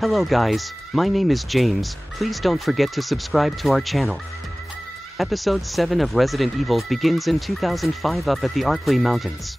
Hello guys, my name is James, please don't forget to subscribe to our channel. Episode 7 of Resident Evil begins in 2005 up at the Arklay Mountains.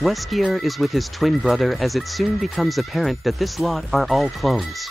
Wesker is with his twin brother as it soon becomes apparent that this lot are all clones.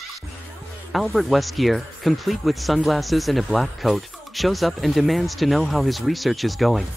Albert Wesker, complete with sunglasses and a black coat, shows up and demands to know how his research is going.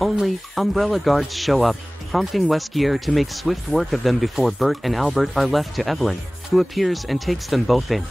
Only, Umbrella guards show up, prompting Wesker to make swift work of them before Bert and Albert are left to Evelyn, who appears and takes them both in.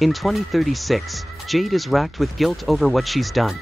In 2036, Jade is racked with guilt over what she's done.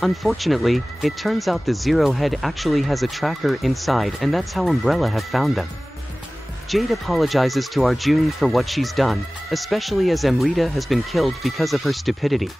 Unfortunately, it turns out the Zero Head actually has a tracker inside and that's how Umbrella have found them. Jade apologizes to Arjun for what she's done, especially as Amrita has been killed because of her stupidity.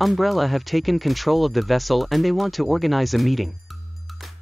Umbrella have taken control of the vessel and they want to organize a meeting.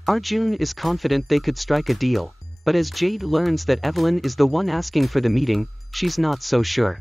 Arjun is confident they could strike a deal, but as Jade learns that Evelyn is the one asking for the meeting, she's not so sure.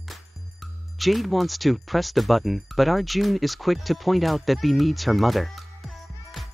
Jade wants to press the button, but Arjun is quick to point out that Bea needs her mother.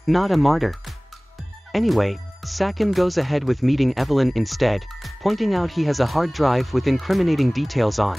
Not a martyr. Anyway, Sakim goes ahead with meeting Evelyn instead, pointing out he has a hard drive with incriminating details on.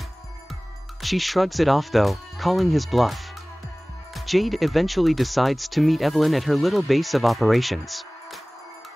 She shrugs it off though, calling his bluff. Jade eventually decides to meet Evelyn at her little base of operations.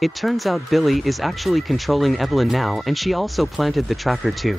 It turns out Billie is actually controlling Evelyn now and she also planted the tracker too.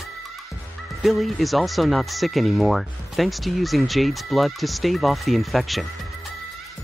Billie is also not sick anymore, thanks to using Jade's blood to stave off the infection.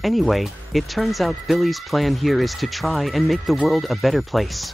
Anyway, it turns out Billie's plan here is to try and make the world a better place.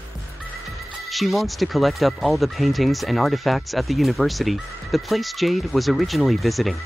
She wants to collect up all the paintings and artifacts at the university, the place Jade was originally visiting.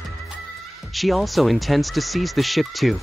She also intends to seize the ship too.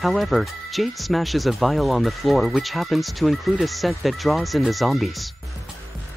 However, Jade smashes a vial on the floor which happens to include a scent that draws in the zombies.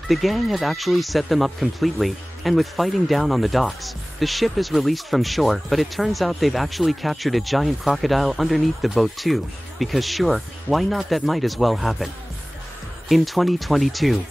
The gang have actually set them up completely, and with fighting down on the docks, the ship is released from shore but it turns out they've actually captured a giant crocodile underneath the boat too, because sure, why not that might as well happen. In 2022,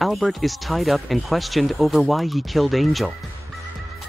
Albert is tied up and questioned over why he killed Angel.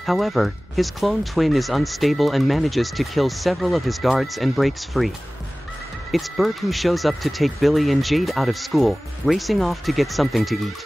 However, his clone twin is unstable and manages to kill several of his guards and breaks free. It's Bert who shows up to take Billie and Jade out of school, racing off to get something to eat.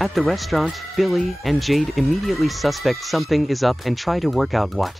At the restaurant, Billie and Jade immediately suspect something is up and try to work out what.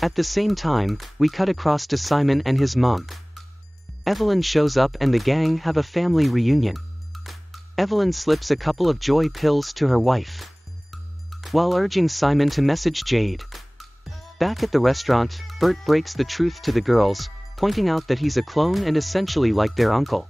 At the same time, we cut across to Simon and his mom. Evelyn shows up and the gang have a family reunion. Evelyn slips a couple of joy pills to her wife while urging Simon to message Jade. Back at the restaurant, Bert breaks the truth to the girls, pointing out that he's a clone and essentially like their uncle.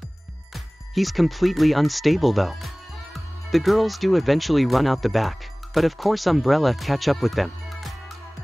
He's completely unstable though. The girls do eventually run out the back, but of course Umbrella catch up with them.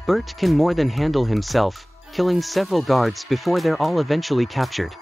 Bert can more than handle himself, killing several guards before they're all eventually captured.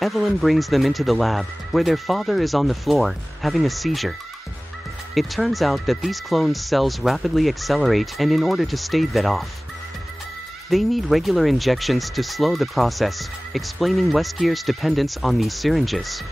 Evelyn brings them into the lab, where their father is on the floor, having a seizure. It turns out that these clones' cells rapidly accelerate and in order to stave that off. They need regular injections to slow the process, explaining Wesker's dependence on these syringes.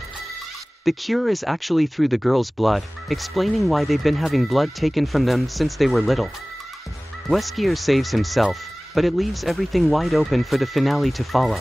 The cure is actually through the girl's blood, explaining why they've been having blood taken from them since they were little. Wesker saves himself, but it leaves everything wide open for the finale to follow.